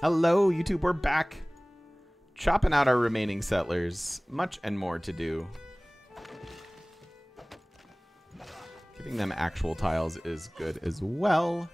Hello, YouTube. We're back. Chopping out our remaining settlers. Much and more to do. Giving them actual tiles is good as well.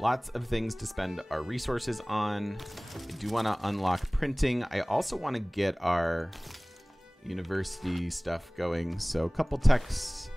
Lots of things to spend our resources on. I do want to unlock printing. I also want to get our university stuff going. So a couple techs,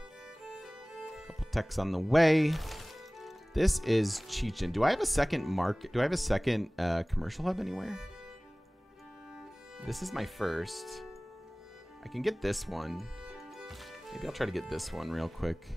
couple techs on the way. This is Chichen. Do I have a second market? Do I have a second uh, commercial hub anywhere? This is my first. I can get this one. Maybe I'll try to get this one real quick.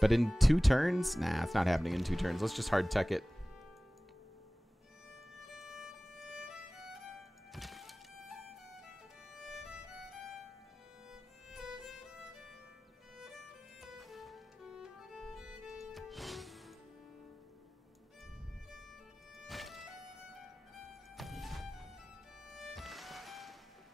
But in two turns? Nah, it's not happening in two turns. Let's just hard tech it.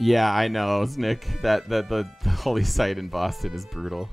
Yeah, I know, Nick. That that the, the holy site in Boston is brutal.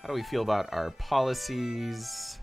How do we feel about our policies?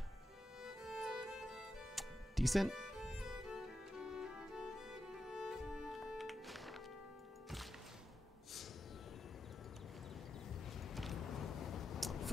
Decent.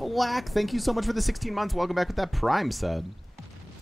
Flack, thank you so much for the 16 months. Welcome back with that Prime sub.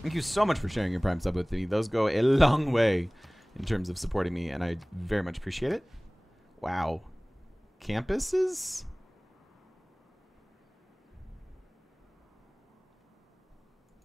Thank you so much for sharing your Prime sub with me. Those go a long way in terms of supporting me, and I very much appreciate it. Wow. Campuses?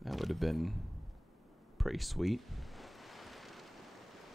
That would have been pretty sweet.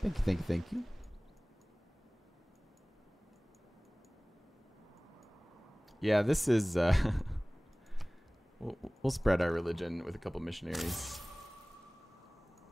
Thank you, thank you, thank you. Yeah, this is... Uh, we'll, we'll spread our religion with a couple missionaries.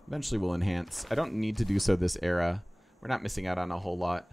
Eventually we'll enhance. I don't need to do so this era. We're not missing out on a whole lot.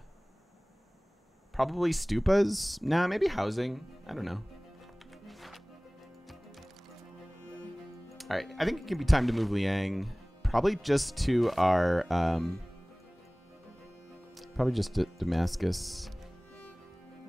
Probably stupas? Nah, maybe housing. I don't know. Alright, I think it can be time to move Liang. Probably just to our... Um, probably just to Damascus.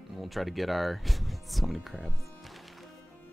And we'll try to get our... so many crabs.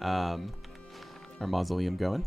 Um, our mausoleum going.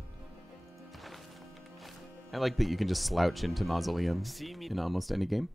I like that you can just slouch into mausoleum in almost any game.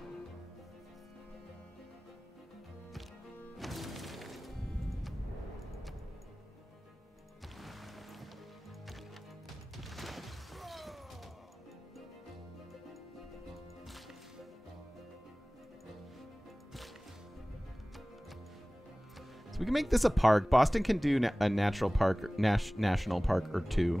Make this a park. Boston can do a natural park, nas national park or two.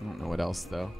I don't know what else though.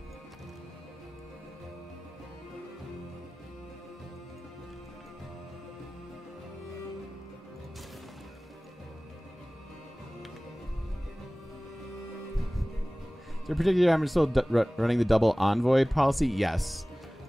Is there a particular I'm still running the double envoy policy? Yes.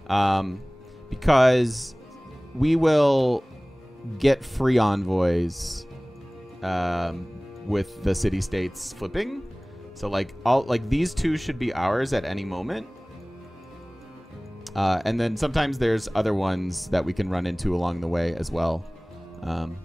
Um, because we will get free envoys um, with the city states flipping. So like all like these two should be ours at any moment. Uh, and then sometimes there's other ones that we can run into along the way as well. Um,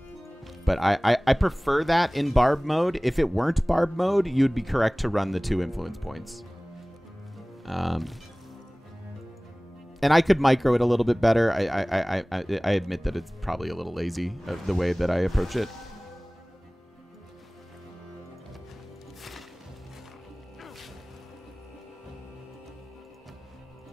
but I, I, I prefer that in barb mode. If it weren't barb mode, you'd be correct to run the two influence points. Um, and I could micro it a little bit better. I I, I, I, admit that it's probably a little lazy uh, the way that I approach it.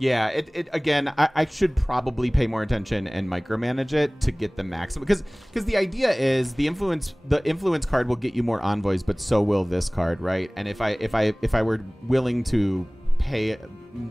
Yeah, it, it again. I, I should probably pay more attention and micromanage it to get the maximum because because the idea is the influence the influence card will get you more envoys, but so will this card, right? And if I if I if I were willing to pay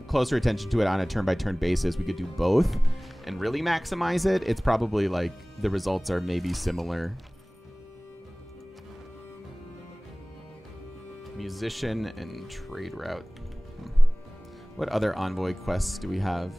closer attention to it on a turn by turn basis, we could do both and really maximize it. It's probably like the results are maybe similar. Musician and trade route. Hmm. What other envoy quests do we have?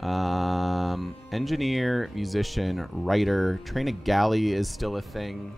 Um, engineer, musician, writer. Train a galley is still a thing.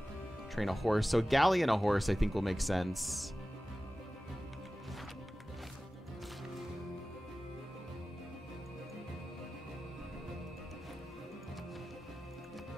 Train a horse. So a galley and a horse I think will make sense.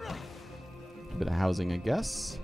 A bit of housing, I guess.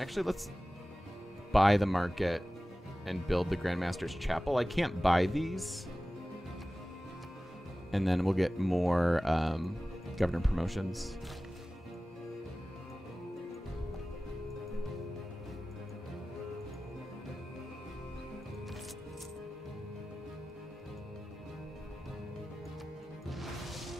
Actually, let's buy the market and build the Grandmaster's Chapel. I can't buy these. And then we'll get more um, governor promotions.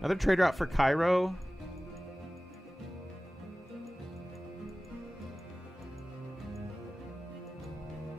Another trade route for Cairo.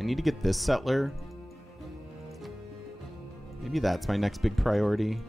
Need to get this settler. Maybe that's my next big priority.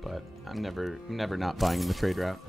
But I'm never I'm never not buying in the trade route.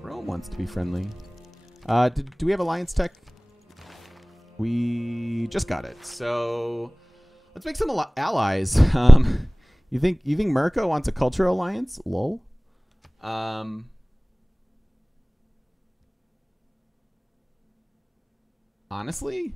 Rome wants to be friendly. Uh, did, do we have alliance tech? We just got it. So let's make some allies. Um, you think you think Mirko wants a cultural alliance? Lol. Um, Honestly,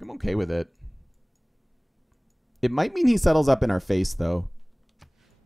I'm okay with it. It might mean he settles up in our face, though,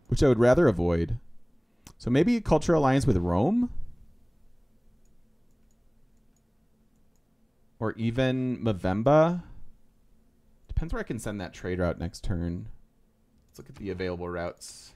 which I would rather avoid. So maybe a cultural alliance with Rome? Or even Mvemba? Depends where I can send that trade route next turn. Let's look at the available routes.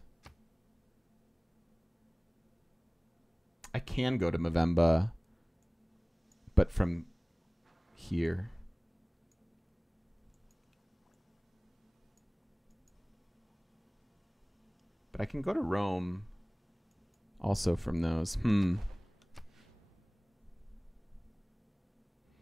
I can go to Mvemba, but from here. But I can go to Rome also from those. Hmm.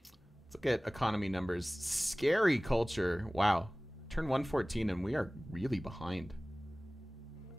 Let's look at economy numbers. Scary culture. Wow. Turn 114 and we are really behind.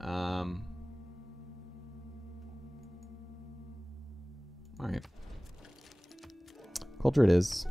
Um. All right. Culture it is.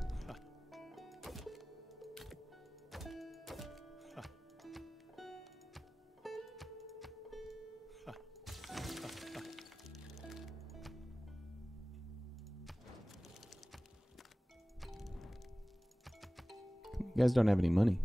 Guys don't have any money.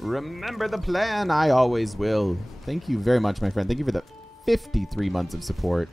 Remember the plan. I always will. Thank you very much, my friend. Thank you for the 53 months of support.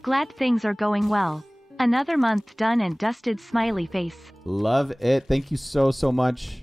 Glad things are going well. Another month done and dusted smiley face. Love it. Thank you so, so much.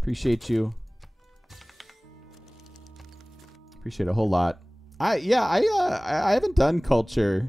Appreciate you. Appreciate a whole lot. I yeah, I uh, I, haven't done culture.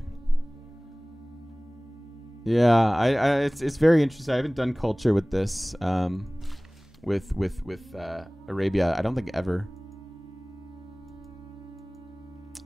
Yeah, I, I it's it's very interesting. I haven't done culture with this um with with with uh, Arabia. I don't think ever.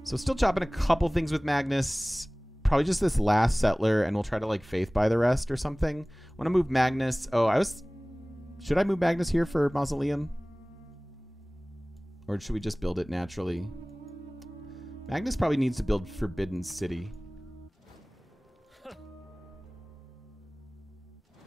So still chopping a couple things with Magnus. Probably just this last settler, and we'll try to like faith by the rest or something. Want to move Magnus? Oh, I was. Should I move Magnus here for Mausoleum? Or should we just build it naturally? Magnus probably needs to build Forbidden City. I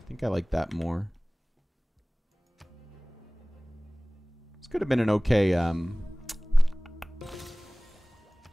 think I like that more. This could have been an okay um,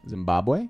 Zimbabwe.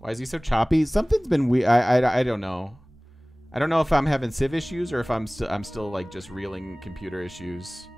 Why is he so choppy? Something's been weird. I, I, I don't know. I don't know if I'm having Civ issues or if I'm still I'm still like just reeling computer issues.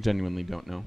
Genuinely don't know.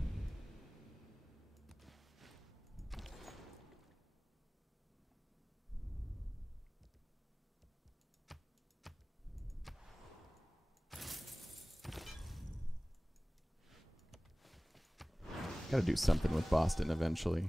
Gotta do something with Boston eventually.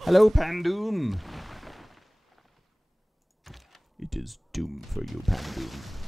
Hello, Pandoom. It is doom for you, Pandoom.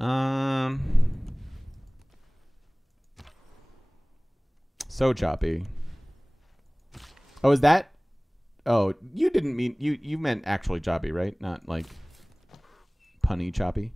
Um. So choppy. Oh, is that? Oh, you didn't mean you. You meant actually choppy, right? Not like punny choppy.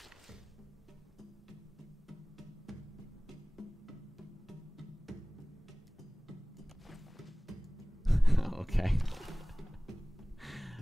okay.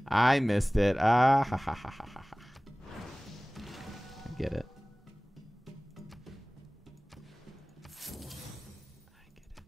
I missed it. Ah ha ha ha ha get it. I get it.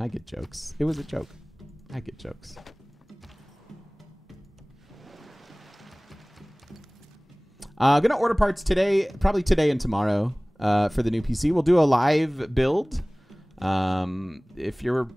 I get jokes. It was a joke. I get jokes. Uh, gonna order parts today, probably today and tomorrow, uh, for the new PC. We'll do a live build. Um, if you're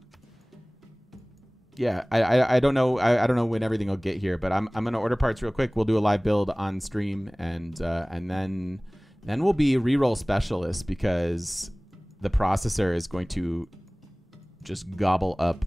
yeah, I, I, I don't know I, I don't know when everything will get here, but I'm I'm gonna order parts real quick. We'll do a live build on stream, and uh, and then then we'll be reroll specialists because the processor is going to just gobble up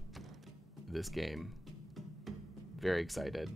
this game. Very excited.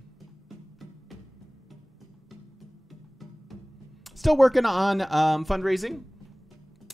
Still working on um, fundraising.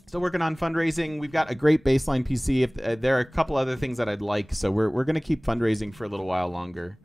Still working on fundraising. We've got a great baseline PC. If uh, there are a couple other things that I'd like, so we're we're gonna keep fundraising for a little while longer.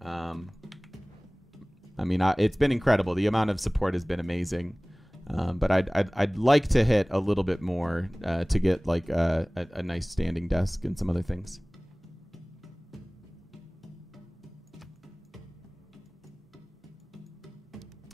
Um, I mean, I, it's been incredible. The amount of support has been amazing. Um, but I'd, I'd I'd like to hit a little bit more uh, to get like a, a, a nice standing desk and some other things.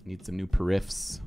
Need some new periffs.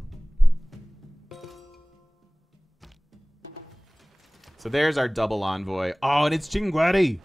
So there's our double envoy. Oh, and it's Chinguetti.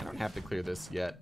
I don't have to clear this yet.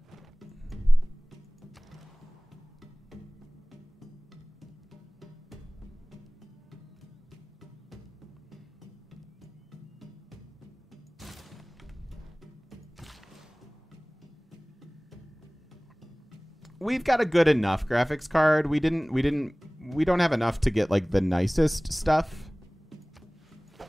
We've got a good enough graphics card. We didn't we didn't we don't have enough to get like the nicest stuff.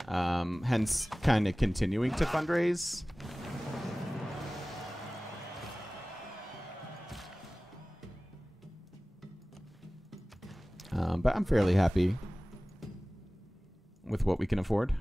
Um, hence kind of continuing to fundraise. Um, but I'm fairly happy with what we can afford.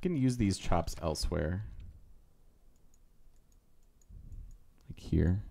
I can use these chops elsewhere. Like here.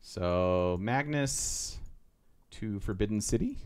So Magnus to Forbidden City.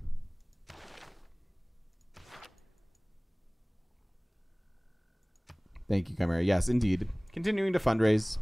Thank you, Chimera. Yes, indeed. Continuing to fundraise.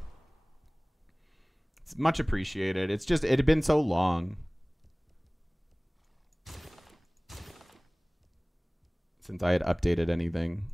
It's much appreciated. It's just, it had been so long. Since I had updated anything.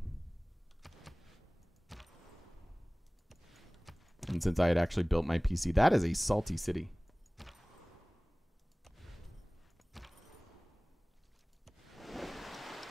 And since I had actually built my PC. That is a salty city.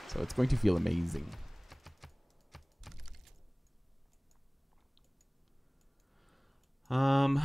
So it's going to feel amazing. Um,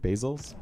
Basil's?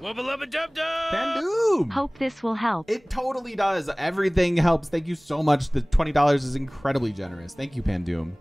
Wubba lubba dub dub! Pandoom! Hope this will help. It totally does. Everything helps. Thank you so much. The $20 is incredibly generous. Thank you, Pandoom.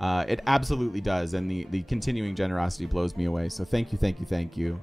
Uh, it absolutely does, and the the continuing generosity blows me away. So thank you, thank you, thank you.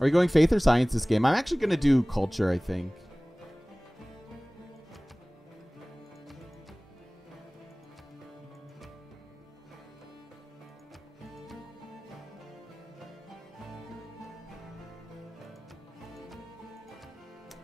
Are we going faith or science this game? I'm actually going to do culture, I think.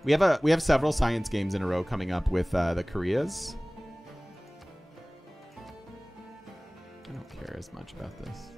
We have a we have several science games in a row coming up with uh, the Koreas. I don't care as much about this.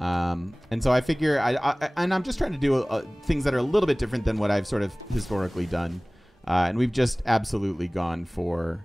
Um, and so I figure I, I and I'm just trying to do uh, things that are a little bit different than what I've sort of historically done. Uh, and we've just absolutely gone for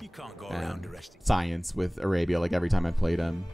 You can't go um, science with Arabia like every time I played him.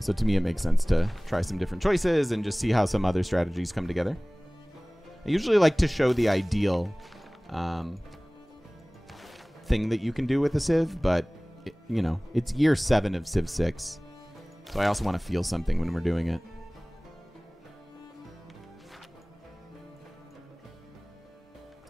So to me, it makes sense to try some different choices and just see how some other strategies come together. I usually like to show the ideal um, thing that you can do with a Civ, but it, you know, it's year seven of Civ 6. So I also want to feel something when we're doing it.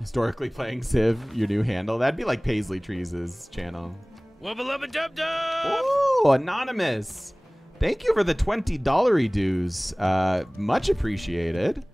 Historically playing Civ, your new handle. That'd be like Paisley Trees' channel. Wubba lubba dub dub. Ooh, anonymous. Thank you for the twenty dollary dues. Uh, much appreciated.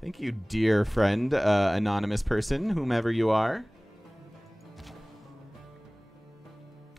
Thank you, dear friend, uh, anonymous person, whomever you are.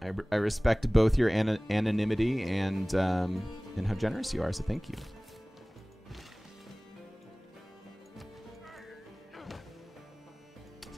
I, I respect both your ana- anonymity and um, and how generous you are. So thank you.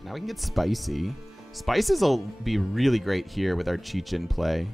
Now we can get spicy. Spices will be really great here with our Chechen play.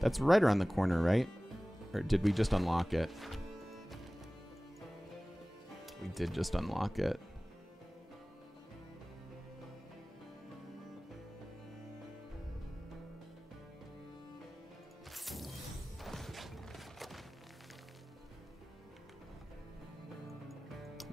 That's right around the corner, right? Or did we just unlock it? We did just unlock it.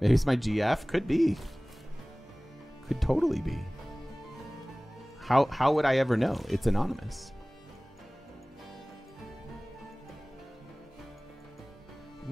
Maybe it's my GF. Could be. Could totally be. How how would I ever know? It's anonymous.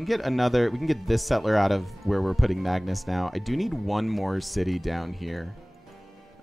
Can get another. We can get this settler out of where we're putting Magnus now. I do need one more city down here.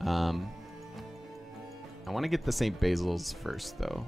Um, I want to get the St. Basil's first, though.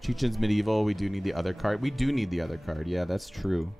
Chechen's medieval. We do need the other card. We do need the other card. Yeah, that's true.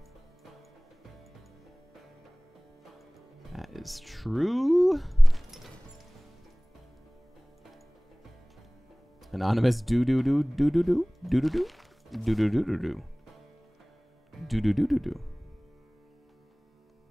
Anonymous do do do do do do do do do do do do do do do do do do do.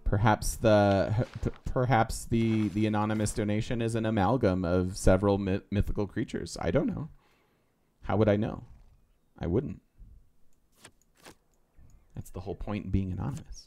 Perhaps the perhaps the the anonymous donation is an amalgam of several myth- mythical creatures. I don't know. How would I know? I wouldn't. That's the whole point in being anonymous.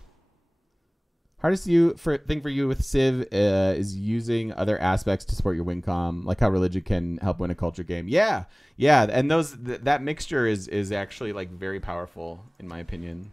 Hardest you for thing for you with Civ uh, is using other aspects to support your wincon, like how religion can help win a culture game. Yeah, yeah, and those th- that mixture is is actually like very powerful in my opinion.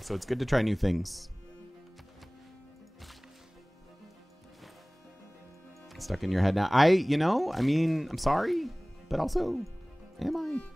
So it's good to try new things. Stuck in your head now. I, you know, I mean, I'm sorry, but also, am I?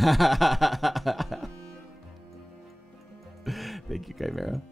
Thank you, Chimera.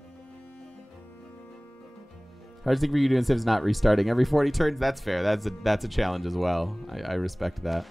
Hardest thing for you doing Civ is not restarting every 40 turns. That's fair. That's a that's a challenge as well. I, I respect that.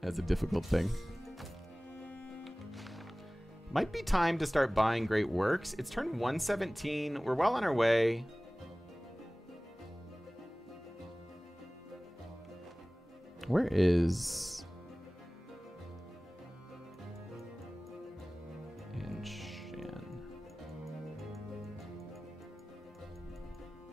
That's a difficult thing. Might be time to start buying great works. It's turn 117. We're well on our way. Where is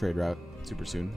trade route super soon.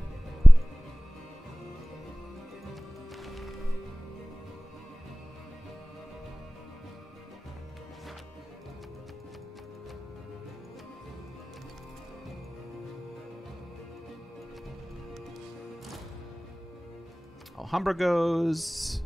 Alhambra goes.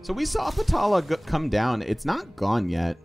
So we saw Potala come down. It's not gone yet.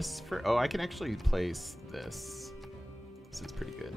This for. Oh, I can actually place this. This is pretty good.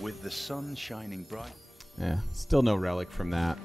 With the sun shining bright. Yeah, still no relic from that.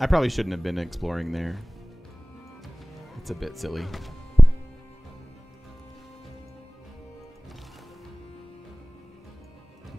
I probably shouldn't have been exploring there. It's a bit silly.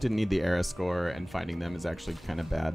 Didn't need the era score, and finding them is actually kind of bad.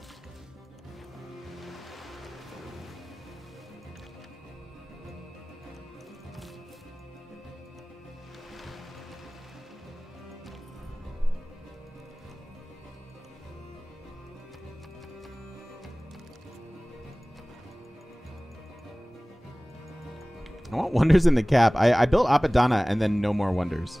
I want wonders in the cap. I, I built Apadana and then no more wonders.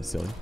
Kind of silly.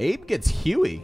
Abe gets Huey.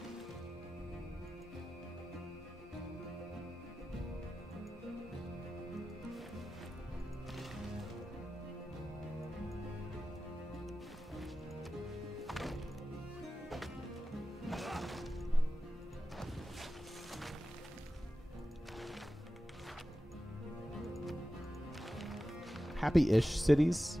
Happy-ish cities.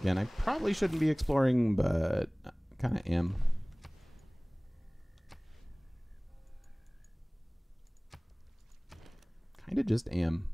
Again, I probably shouldn't be exploring, but kind of am. Kind of just am.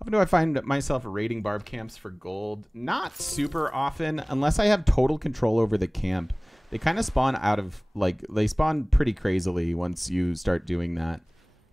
Often do I find myself raiding barb camps for gold? Not super often, unless I have total control over the camp. They kind of spawn out of, like, they spawn pretty crazily once you start doing that.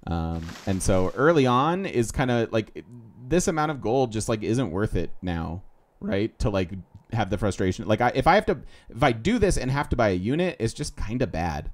Um, and so early on is kind of like this amount of gold just like isn't worth it now, right? To like have the frustration. Like I, if I have to, if I do this and have to buy a unit, it's just kind of bad.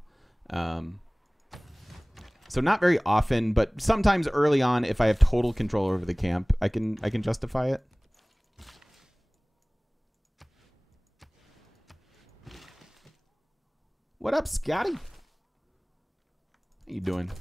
Um, so not very often, but sometimes early on, if I have total control over the camp, I can I can justify it. What up, Scotty? How you doing?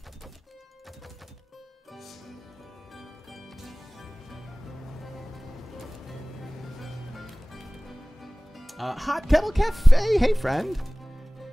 Uh, Hot Kettle Cafe. Hey, friend.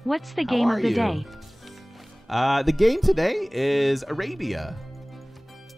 What's the game of the you? day? Uh, the game today is Arabia.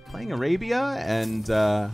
Playing Arabia and uh,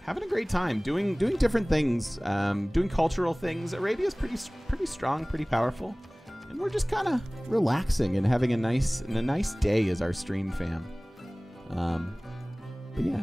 having a great time doing doing different things, um, doing cultural things. Arabia's pretty pretty strong, pretty powerful, and we're just kind of relaxing and having a nice and a nice day as our stream fam. Um, But yeah,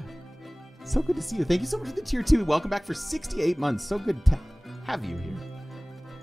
so good to see you. Thank you so much for the tier two. Welcome back for 68 months. So good to have you here.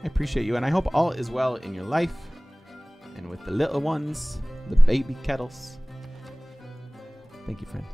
I appreciate you, and I hope all is well in your life and with the little ones, the baby kettles. Thank you, friend.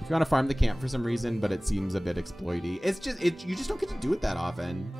If you want to farm the camp for some reason, but it seems a bit exploity, it's just it you just don't get to do it that often.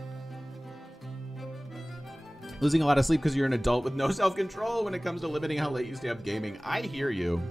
Losing a lot of sleep because you're an adult with no self-control when it comes to limiting how late you stay up gaming. I hear you.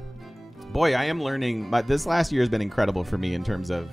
Boy, I am learning, but this last year has been incredible for me in terms of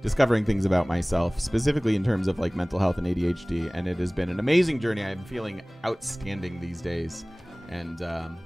discovering things about myself, specifically in terms of like mental health and ADHD. And it has been an amazing journey. I'm feeling outstanding these days. And um,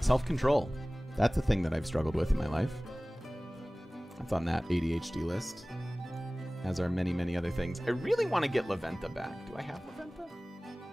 self control. That's a thing that I've struggled with in my life. That's on that ADHD list, as are many, many other things. I really want to get La Venta back. Do I have La Venta?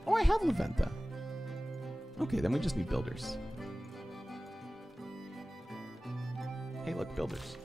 Oh, I have La Venta. Okay, then we just need builders. Hey, look, builders.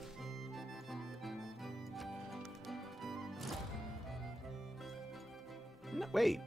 No, wait.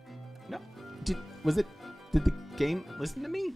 No. Did was it? Did the game listen to me?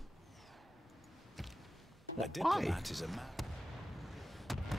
A Why? diplomat is a man.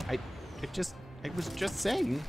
I, I just, I was just saying.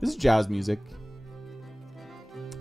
This is Jow's music.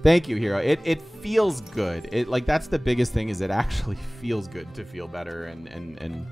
Thank you, Hero. It it feels good. It like that's the biggest thing is it actually feels good to feel better and and and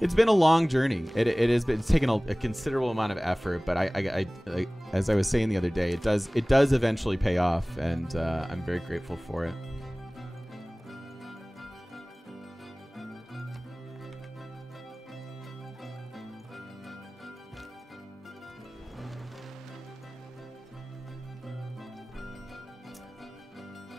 it's been a long journey. It, it has been it's taken a, a considerable amount of effort, but I, I, I, as I was saying the other day, it does it does eventually pay off, and uh, I'm very grateful for it.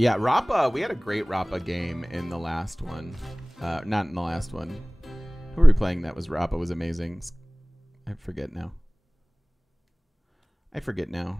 Yeah, Rappa. We had a great Rappa game in the last one. Uh, not in the last one. Who were we playing? That was Rappa. Was amazing. I forget now. I forget now.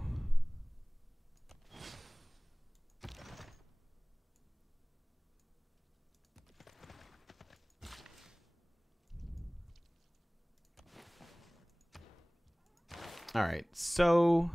All right, so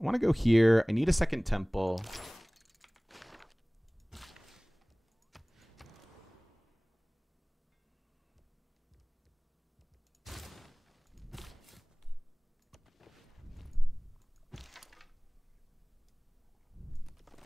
I want to go here. I need a second temple.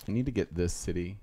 I need to get this city.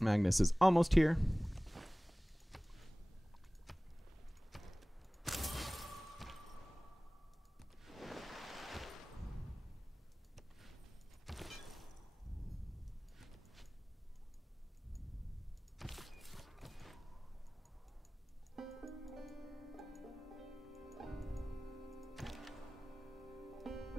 Magnus is almost here.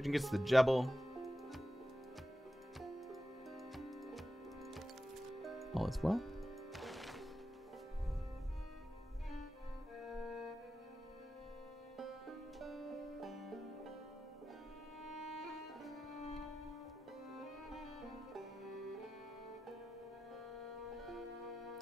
Trajan gets the Jebel. All is well.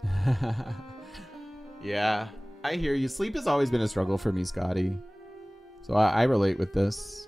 yeah, I hear you. Sleep has always been a struggle for me, Scotty. So I, I relate with this.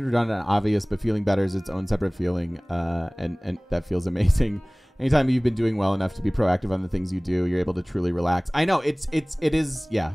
Redundant and obvious, but feeling better is its own separate feeling, uh, and and that feels amazing. Anytime you've been doing well enough to be proactive on the things you do, you're able to truly relax. I know it's it's it is yeah.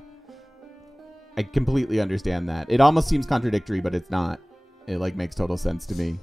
I completely understand that. It almost seems contradictory, but it's not. It like makes total sense to me.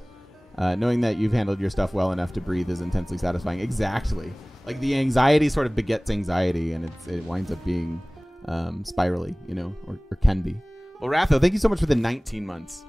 Uh, knowing that you've handled your stuff well enough to breathe is intensely satisfying. Exactly. Like the anxiety sort of begets anxiety, and it's it winds up being um, spirally, you know, or, or can be. Well, Ratho, thank you so much for the 19 months.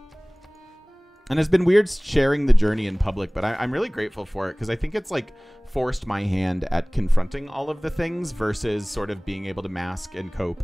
And it's been weird sharing the journey in public, but I, I'm really grateful for it because I think it's like forced my hand at confronting all of the things versus sort of being able to mask and cope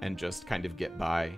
and just kind of get by.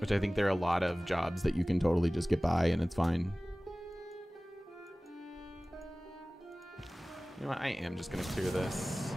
Which I think there are a lot of jobs that you can totally just get by and it's fine. You know what? I am just going to clear this.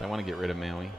I want to get rid of Maui.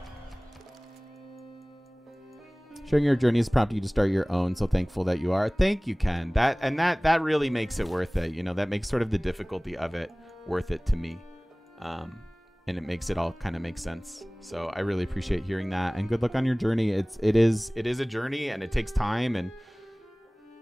Sharing your journey has prompted you to start your own, so thankful that you are. Thank you, Ken. That and that that really makes it worth it. You know, that makes sort of the difficulty of it worth it to me. Um, and it makes it all kind of make sense. So I really appreciate hearing that. And good luck on your journey. It's it is it is a journey and it takes time and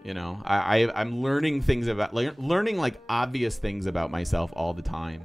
you know, I, I I'm learning things about like learning like obvious things about myself all the time.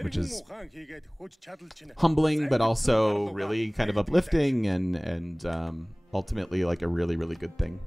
Which is humbling but also really kind of uplifting and and um, ultimately like a really really good thing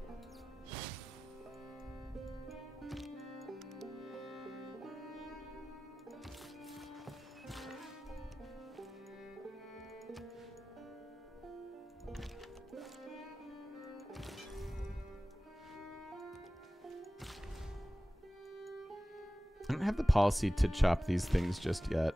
have the policy to chop these things just yet.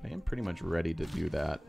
But I am pretty much ready to do that.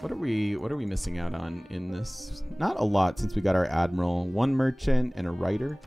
What are we what are we missing out on in this? Not a lot since we got our admiral, one merchant and a writer.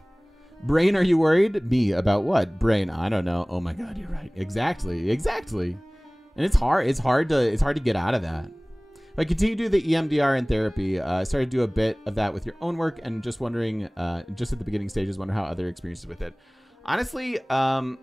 Brain, are you worried? Me about what? Brain, I don't know. Oh my god, you're right. Exactly. Exactly. And it's hard. It's hard to it's hard to get out of that. I continue to do the EMDR in therapy. Uh, I started to do a bit of that with your own work, and just wondering, uh, just at the beginning stages, wonder how other experiences with it. Honestly, um,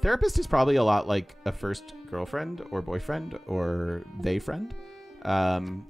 therapist is probably a lot like a first girlfriend or boyfriend or they friend, um,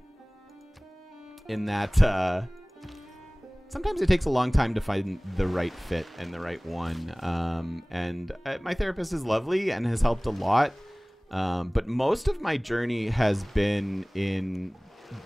in that uh, sometimes it takes a long time to find the right fit and the right one. Um, and uh, my therapist is lovely and has helped a lot. Um, but most of my journey has been in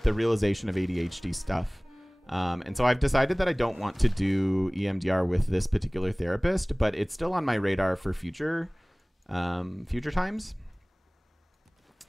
the realization of ADHD stuff. Um, and so I've decided that I don't want to do EMDR with this particular therapist, but it's still on my radar for future um, future times.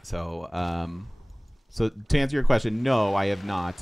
So, um, so to answer your question, no, I have not,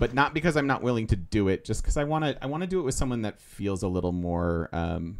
but not because I'm not willing to do it, just because I want to. I want to do it with someone that feels a little more. Um,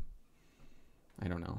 I don't know.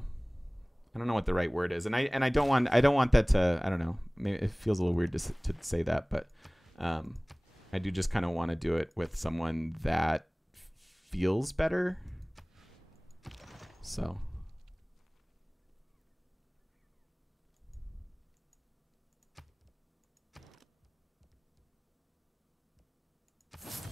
I don't know what the right word is, and I and I don't want I don't want that to I don't know. Maybe it feels a little weird to to say that, but um, I do just kind of want to do it with someone that feels better. So.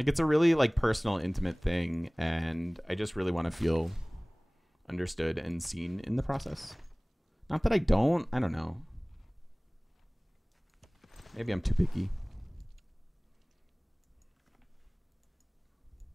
Like it's a really like personal intimate thing and i just really want to feel understood and seen in the process. Not that i don't i don't know. Maybe i'm too picky.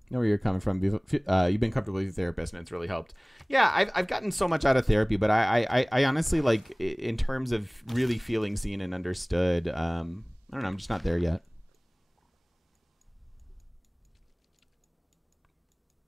Know where you're coming from. Uh, you've been comfortable with your therapist and it's really helped. Yeah I've, I've gotten so much out of therapy but I, I, I- I honestly like in terms of really feeling seen and understood um, i don't know i'm just not there yet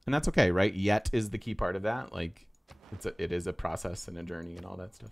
and that's okay right? Yet is the key part of that. Like it's a, it is a process and a journey and all that stuff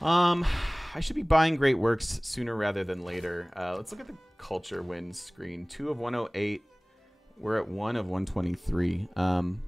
so. Um i should be buying great works sooner rather than later. Uh, let's look at the culture wins screen. Two of 108 we're at one of 123 um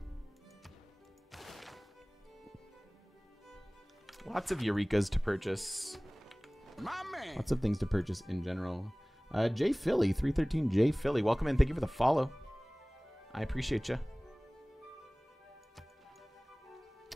lots of eurekas to purchase. Lots of things to purchase in general. Uh jay philly 313 jay philly. Welcome in. Thank you for the follow I appreciate you.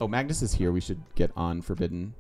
Oh, Magnus is here. We should get on Forbidden.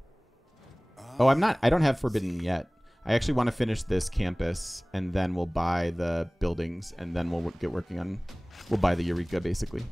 Oh, I'm not. I don't have Forbidden yet. I actually want to finish this campus, and then we'll buy the buildings, and then we'll get working on. We'll buy the Eureka, basically.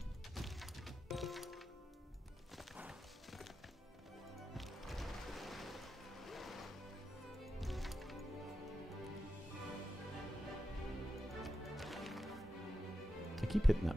I keep hitting that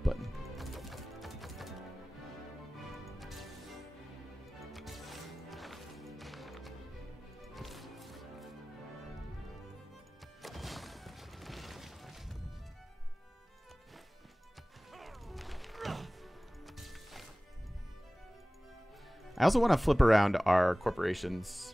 also want to flip around our corporations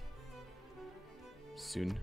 soon.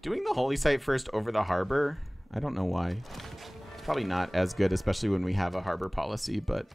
Doing the holy site first over the harbor? I don't know why. Probably not as good, especially when we have a harbor policy, but...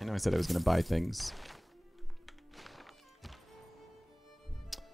I know I said I was going to buy things.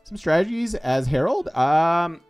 Some strategies as Harald. Um,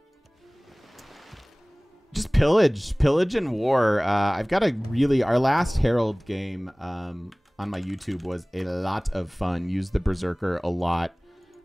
just pillage, pillage and war. Uh, I've got a really our last Harald game um, on my YouTube was a lot of fun. Used the Berserker a lot.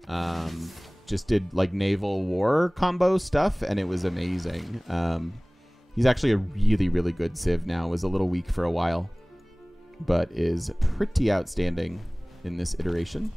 Um, just did like naval war combo stuff, and it was amazing. Um, he's actually a really, really good Civ now. Was a little weak for a while, but is pretty outstanding in this iteration.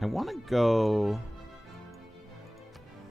I want to go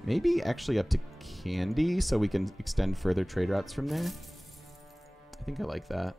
maybe actually up to Kandy so we can extend further trade routes from there. I think I like that.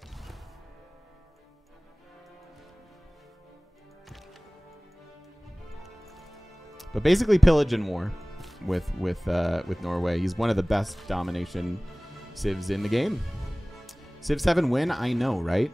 But basically pillage and war with with uh, with Norway. He's one of the best domination civs in the game. Civ 7 win, I know, right?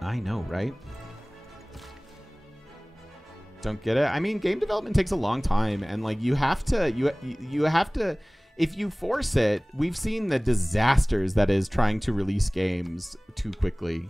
I know, right? Don't get it. I mean, game development takes a long time, and like you have to, you you have to. If you force it, we've seen the disasters that is trying to release games too quickly.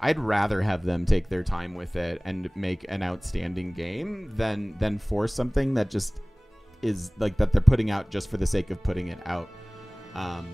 I'd rather have them take their time with it and make an outstanding game than than force something that just is like that they're putting out just for the sake of putting it out. Um,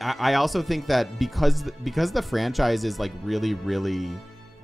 I, I also think that because because the franchise is like really really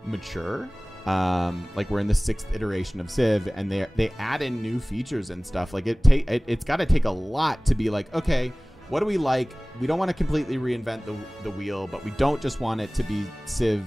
mature um like we're in the sixth iteration of civ and they they add in new features and stuff like it take it, it's got to take a lot to be like okay what do we like we don't want to completely reinvent the, the wheel but we don't just want it to be civ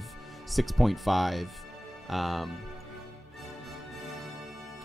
6.5 um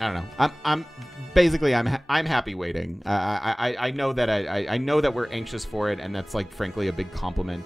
I don't know. I'm, I'm basically I'm ha- I'm happy waiting. I I, I know that I, I know that we're anxious for it, and that's like frankly a big compliment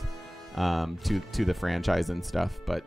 um, to to the franchise and stuff. But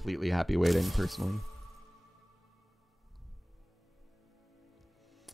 completely happy waiting personally.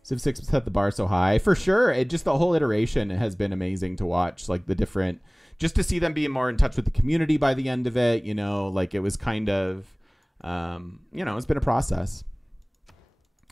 Civ 6 set the bar so high. For sure. It just the whole iteration has been amazing to watch. Like the different just to see them being more in touch with the community by the end of it, you know, like it was kind of um, you know, it's been a process.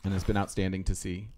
And it's been outstanding to see.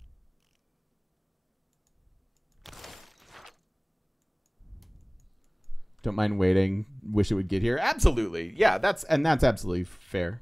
Don't mind waiting. Wish it would get here. Absolutely. Yeah, that's and that's absolutely fair.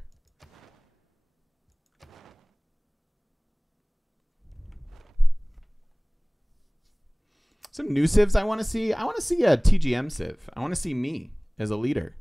Some new civs I want to see. I want to see a TGM civ. I want to see me as a leader.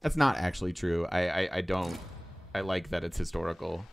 That's not actually true. I, I, I don't. I like that it's historical.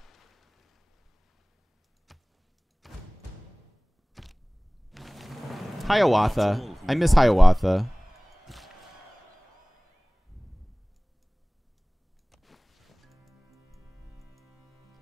Hiawatha. I miss Hiawatha.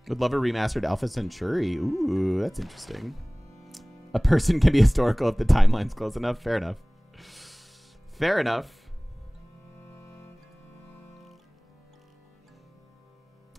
Would love a remastered Alpha Centauri. Ooh, that's interesting. A person can be historical if the timeline's close enough. Fair enough. Fair enough.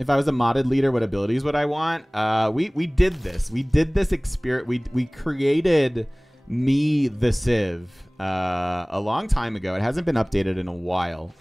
If I was a modded leader, what abilities would I want? Uh, we we did this. We did this experience. We we created me the Civ uh, a long time ago. It hasn't been updated in a while.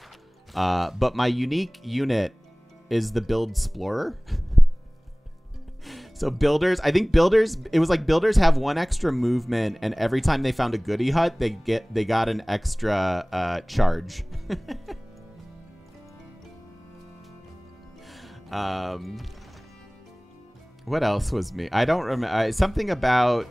Uh, but my unique unit is the Build Explorer. so builders, I think builders. It was like builders have one extra movement, and every time they found a goody hut, they get they got an extra uh, charge. Um, what else was me? I don't remember. Something about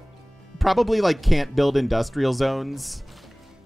probably like can't build industrial zones.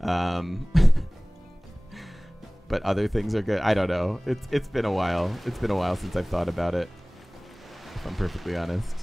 Um, but other things are good. I don't know. It's it's been a while. It's been a while since I've thought about it. If I'm perfectly honest.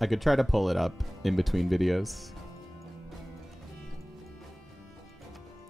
I could try to pull it up in between videos.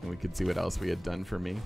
And we could see what else we had done for me.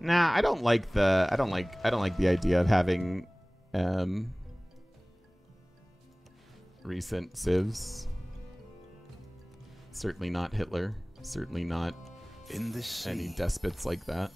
Nah, I don't like the I don't like I don't like the idea of having um recent civs. Certainly not Hitler. Certainly not In this any despots like that.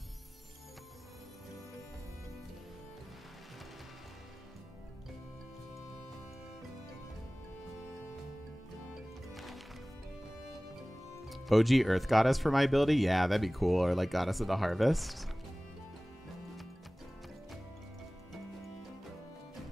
OG Earth Goddess for my ability? Yeah, that'd be cool. Or like Goddess of the Harvest.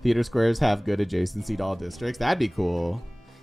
Theater squares have good adjacency to all districts. That'd be cool.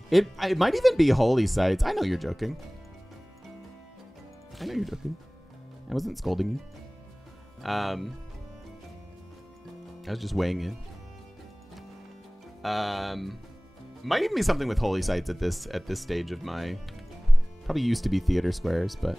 It, it might even be holy sites. I know you're joking. I know you're joking. I wasn't scolding you. Um, I was just weighing in. Um, might even be something with holy sites at this at this stage of my. Probably used to be theater squares, but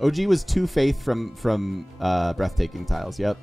OG was two faith from from uh, breathtaking tiles. Yep,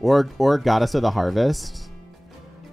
or or goddess of the harvest.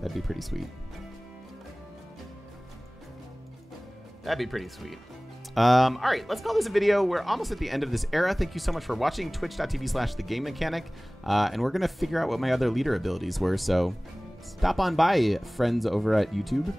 That'd be pretty sweet. That'd be pretty sweet. Um, all right, let's call this a video. We're almost at the end of this era. Thank you so much for watching twitch.tv slash the game mechanic. Uh, and we're going to figure out what my other leader abilities were. So stop on by, friends over at YouTube.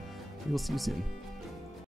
We will see you soon.